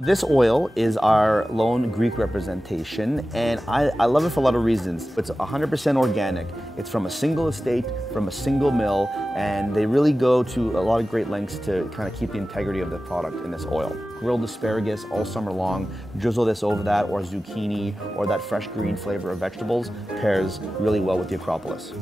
This oil is our lone Greek representation, and I, I love it for a lot of reasons. It's 100% organic. It's from a single estate, from a single mill, and they really go to a lot of great lengths to kind of keep the integrity of the product in this oil. Grilled asparagus all summer long, drizzle this over that, or zucchini, or that fresh green flavor of vegetables, pairs really well with the Acropolis.